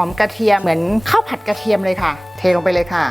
อมกระเทียมเหมือนข้าวผัดกระเทียมเลยค่ะ เทลงไปเลยค่ะ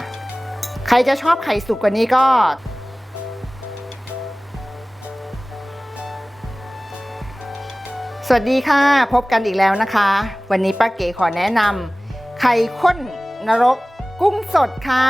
ใครจะชอบไข่สุกกว่านี้ก็ สวัสดีค่ะ พบกันอีกแล้วนะคะ วันนี้ป้าเก๋ขอแนะนำไข่ข้นนรกกุ้งสดค่ะ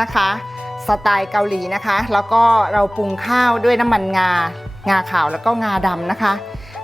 นะคะสไตล์เกาหลีนะคะ แล้วก็เราปรุงข้าวด้วยน้ำมันงา งาขาวแล้วก็งาดำนะคะ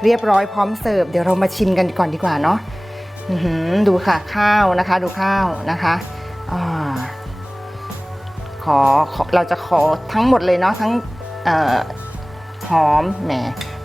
เรียบร้อยพร้อมเสิร์ฟ เดี๋ยวเรามาชิมกันก่อนดีกว่าเนาะ ดูค่ะข้าวนะคะดูข้าวนะคะอขอขอเราจะขอทั้งหมดเลยเนาะทั้งออหอมแหม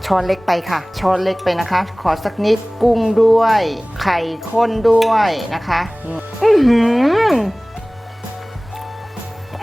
ช้อนเล็กไปค่ะ ช้อนเล็กไปนะคะ ขอสักนิดกุ้งด้วย ไข่ข้นด้วยนะคะอือหือ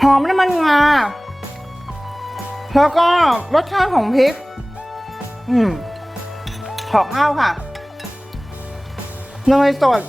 หอมน้ำมันงาแล้วก็รสชาติของพริก อืมขอข้าวค่ะ เนยสด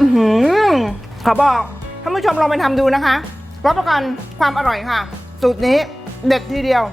อือหือขอบอกท่านผู้ชมลองไปทำดูนะคะรับประกันความอร่อยค่ะ สูตรนี้เด็ดทีเดียว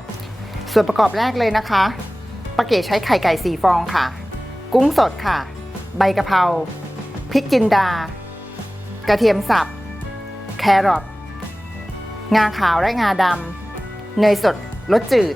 ส่วนประกอบแรกเลยนะคะปาเกใช้ไข่ไก่สีฟองค่ะ กุ้งสดค่ะ ใบกะเพราพริกจินดา กระเทียมสับ แครอทงาขาวและงาดำเนยสดรสจืด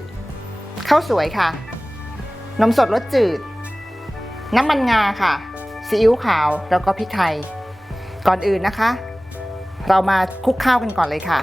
ข้าวสวยค่ะ นมสดรสจืด น้ำมันงาค่ะ ซีอิ๊วขาวแล้วก็พริกไทย ก่อนอื่นนะคะ เรามาคลุกข้าวกันก่อนเลยค่ะ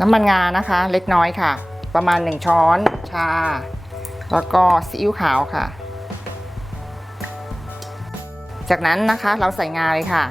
น้ำมันงานะคะ เล็กน้อยค่ะ ประมาณ 1 ช้อนชา แล้วก็ซีอิ๊วขาวค่ะ จากนั้นนะคะเราใส่งาเลยค่ะ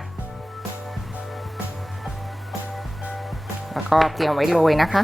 แล้วก็เตรียมไว้โรยนะคะ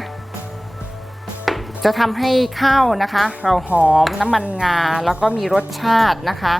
จะทำให้ข้าวนะคะ เราหอมน้ำมันงาแล้วก็มีรสชาตินะคะ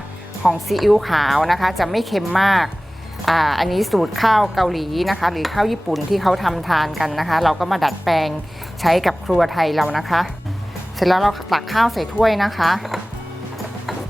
ของซีอิ๊วขาวนะคะ จะไม่เค็มมากอ่าอันนี้สูตรข้าวเกาหลีนะคะ หรือข้าวญี่ปุ่นที่เขาทำทานกันนะคะ เราก็มาดัดแปลงใช้กับครัวไทยเรานะคะ เสร็จแล้วเราตักข้าวใส่ถ้วยนะคะ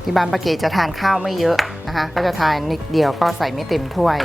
ที่บ้านปาเกตจะทานข้าวไม่เยอะนะคะ ก็จะทานนิดเดียวก็ใส่ไม่เต็มถ้วย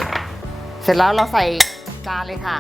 เสร็จแล้วเราใส่จานเลยค่ะ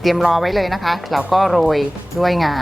เตรียมรอไว้เลยนะคะ เราก็โรยด้วยงา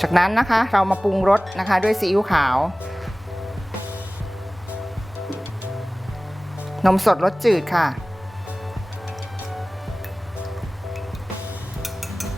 จากนั้นนะคะเรามาปรุงรสนะคะด้วยซีอิ๊วขาว นมสดรสจืดค่ะ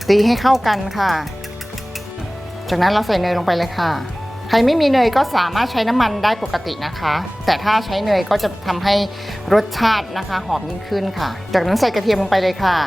ตีให้เข้ากันค่ะ จากนั้นเราใส่เนยลงไปเลยค่ะ ใครไม่มีเนยก็สามารถใช้น้ำมันได้ปกตินะคะ แต่ถ้าใช้เนยก็จะทำให้รสชาตินะคะ หอมยิ่งขึ้นค่ะ จากนั้นใส่กระเทียมลงไปเลยค่ะ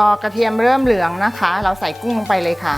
พอกระเทียมเริ่มเหลืองนะคะ เราใส่กุ้งลงไปเลยค่ะ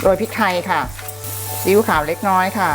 โรยพริกไทยค่ะซีอิ๊วขาวเล็กน้อยค่ะ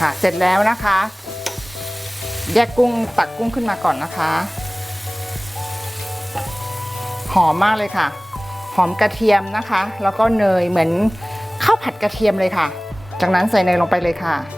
ค่ะ เสร็จแล้วนะคะ แยกกุ้งตักกุ้งขึ้นมาก่อนนะคะ หอมมากเลยค่ะ หอมกระเทียมนะคะ แล้วก็เนยเหมือนข้าวผัดกระเทียมเลยค่ะ จากนั้นใส่เนยลงไปเลยค่ะ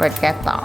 เปิดแก๊สต่อ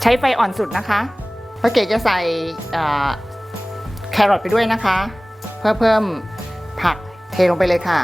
ใช้ไฟอ่อนสุดนะคะป้าเกดจะใส่อ่าแครอทไปด้วยนะคะ เพื่อเพิ่มผักเทลงไปเลยค่ะ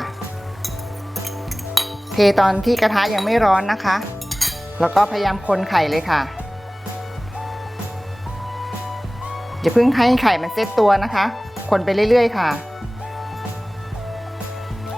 เทตอนที่กระทะยังไม่ร้อนนะคะ แล้วก็พยายามคนไข่เลยค่ะอย่าเพิ่งให้ไข่มันเซตตัวนะคะ คนไปเรื่อยๆค่ะ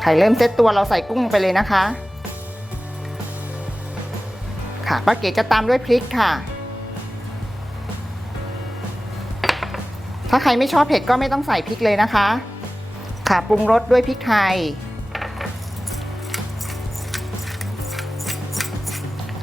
ไข่เริ่มเซตตัวเราใส่กุ้งลงไปเลยนะคะ ค่ะป้าเก๋จะตามด้วยพริกค่ะ ถ้าใครไม่ชอบเผ็ดก็ไม่ต้องใส่พริกเลยนะคะ ค่ะปรุงรสด้วยพริกไทย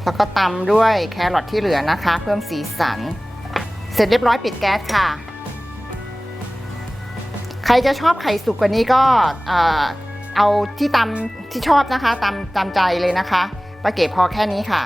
แล้วก็ตำด้วยแครอทที่เหลือนะคะ เพิ่มสีสัน เสร็จเรียบร้อยปิดแก๊สค่ะ ใครจะชอบไข่สุกกว่านี้ก็เอาที่ตำที่ชอบนะคะตามตามใจเลยนะคะป้าเก๋พอแค่นี้ค่ะ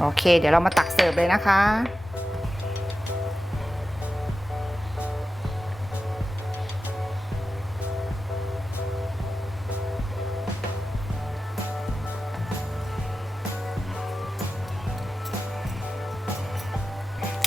โอเค เดี๋ยวเรามาตักเสิร์ฟเลยนะคะ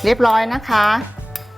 เรียบร้อยนะคะ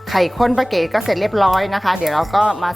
ไข่ข้นปลาเกตก็เสร็จเรียบร้อยนะคะ เดี๋ยวเราก็มา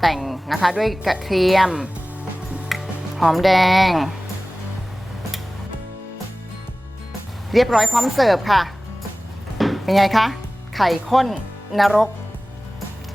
แต่งนะคะด้วยกระเทียม หอมแดง เรียบร้อยพร้อมเสิร์ฟค่ะ เป็นไงคะ ไข่ข้นนรก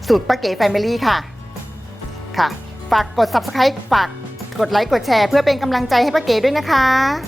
สูตรป้าเก๋แฟมิลี่ค่ะ ค่ะ ฝากกด subscribe ฝากกดไลค์กดแชร์ เพื่อเป็นกำลังใจให้ป้าเก๋ด้วยนะคะ